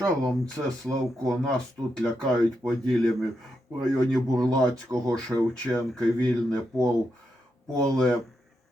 Шалом, це Славко. Нас тут лякають поділями в районі Бурлацького, Шевченка, Вільне, Пол, Поле,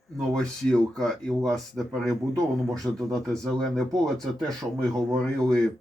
Новосілка і, власне, перебудовано, можна додати зелене поле. Це те, що ми говорили.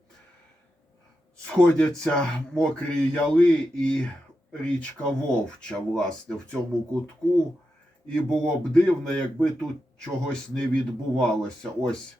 Сходяться мокрі яли і річка Вовча, власне, в цьому кутку. І було б дивно, якби тут чогось не відбувалося. Ось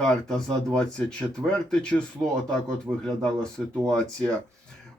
карта за 24 число. Отак от виглядала ситуація.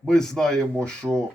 Ми знаємо, що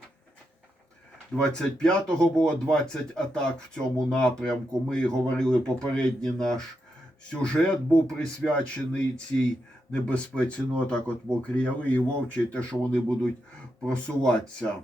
25-го було 20 атак в цьому напрямку. Ми говорили попередній наш сюжет був присвячений цій небезпеці. Ну, так от мокрі яли і вовчі, і те, що вони будуть просуватися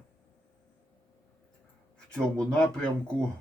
в цьому напрямку.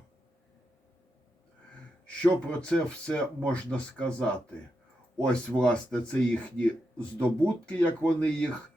Що про це все можна сказати? Ось, власне, це їхні здобутки, як вони їх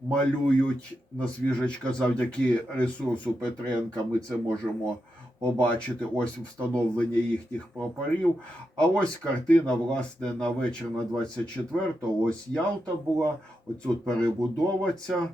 малюють на свіжечка. Завдяки ресурсу Петренка ми це можемо побачити. Ось встановлення їхніх прапорів. А ось картина, власне, на вечір на 24-го. Ось Ялта була. Ось тут перебудова ця.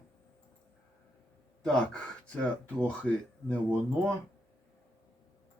Так, це трохи не воно.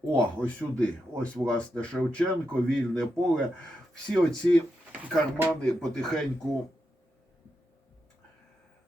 О, ось сюди. Ось, власне, Шевченко, вільне поле. Всі оці кармани потихеньку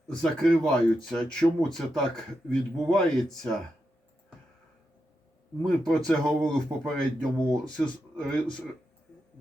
закриваються. Чому це так відбувається? Ми про це говорили в попередньому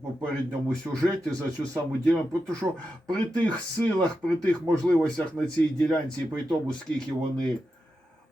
попередньому сюжеті за цю саму ділянку. Те, що при тих силах, при тих можливостях на цій ділянці, при тому, скільки вони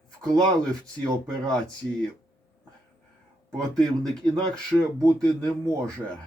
вклали в ці операції, противник інакше бути не може.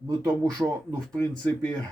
Ну тому що, ну, в принципі,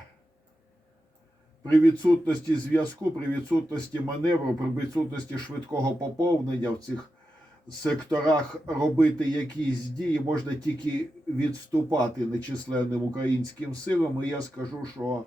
при відсутності зв'язку, при відсутності маневру, при відсутності швидкого поповнення в цих секторах робити якісь дії можна тільки відступати нечисленним українським силам. І я скажу, що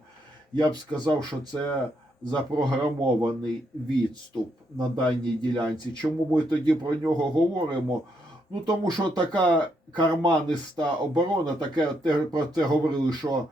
я б сказав, що це запрограмований відступ на даній ділянці. Чому ми тоді про нього говоримо? Ну тому що така карманиста оборона, таке про це говорили, що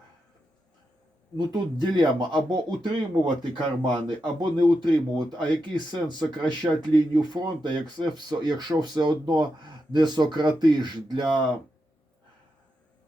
ну тут дилема або утримувати кармани, або не утримувати. А який сенс сокращати лінію фронту, як все- якщо все одно не сократиш для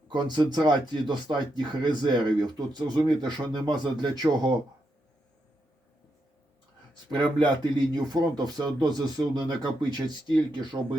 концентрації достатніх резервів? Тут зрозуміти, що нема задля чого спрямляти лінію фронту, все одно ЗСУ не накопичать стільки, щоб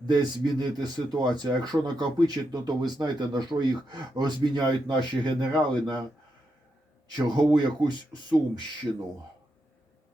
десь змінити ситуацію. Якщо накопичать, ну то ви знаєте, на що їх розміняють наші генерали на чергову якусь сумщину.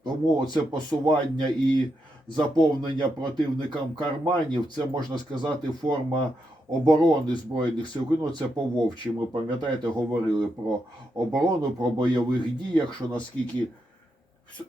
Тому це посування і заповнення противникам карманів, це можна сказати, форма оборони Збройних сил. Ну, це по вовчі. Ми пам'ятаєте, говорили про оборону, про бойових діях, що наскільки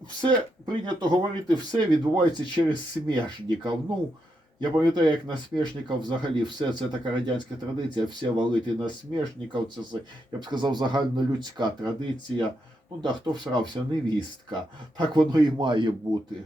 все прийнято говорити, все відбувається через смешників. Ну, я пам'ятаю, як на смешників взагалі все це така радянська традиція, все валити на смешників. Це, це, я б сказав, загальнолюдська традиція. Ну да, хто всрався, невістка. Так воно і має бути.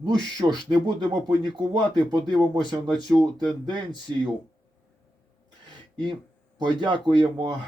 Ну що ж, не будемо панікувати, подивимося на цю тенденцію і подякуємо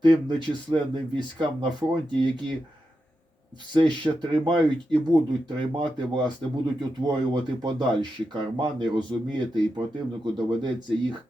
тим нечисленним військам на фронті, які все ще тримають і будуть тримати, власне, будуть утворювати подальші кармани, розумієте, і противнику доведеться їх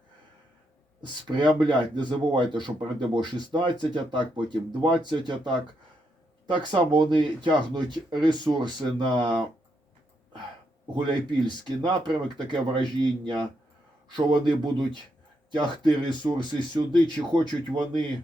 спрямляти. Не забувайте, що передамо 16 атак, потім 20 атак. Так само вони тягнуть ресурси на Гуляйпільський напрямок, таке вражіння, що вони будуть тягти ресурси сюди, чи хочуть вони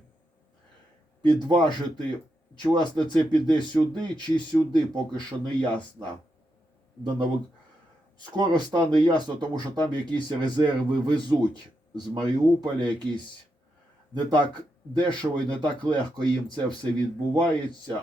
підважити чи власне це піде сюди, чи сюди, поки що не ясно. Скоро стане ясно, тому що там якісь резерви везуть з Маріуполя, якісь не так дешево і не так легко їм це все відбувається.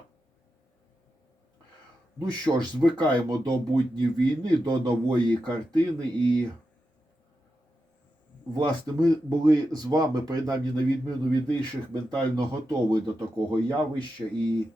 Ну що ж, звикаємо до буднів війни, до нової картини і. Власне, ми були з вами, принаймні на відміну від інших, ментально готові до такого явища і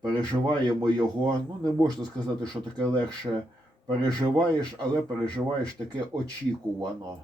переживаємо його. Ну, не можна сказати, що таке легше переживаєш, але переживаєш таке очікувано.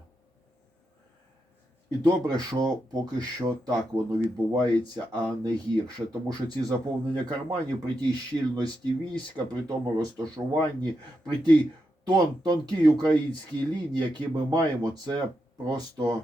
І добре, що поки що так воно відбувається, а не гірше. Тому що ці заповнення карманів при тій щільності війська, при тому розташуванні, при тій тон, тонкій українській лінії, які ми маємо, це просто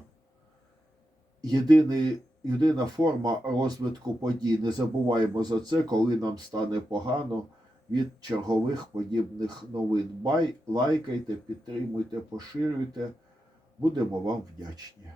єдиний, єдина форма розвитку подій. Не забуваємо за це, коли нам стане погано від чергових подібних новин. Бай, лайкайте, підтримуйте, поширюйте. Будемо вам вдячні.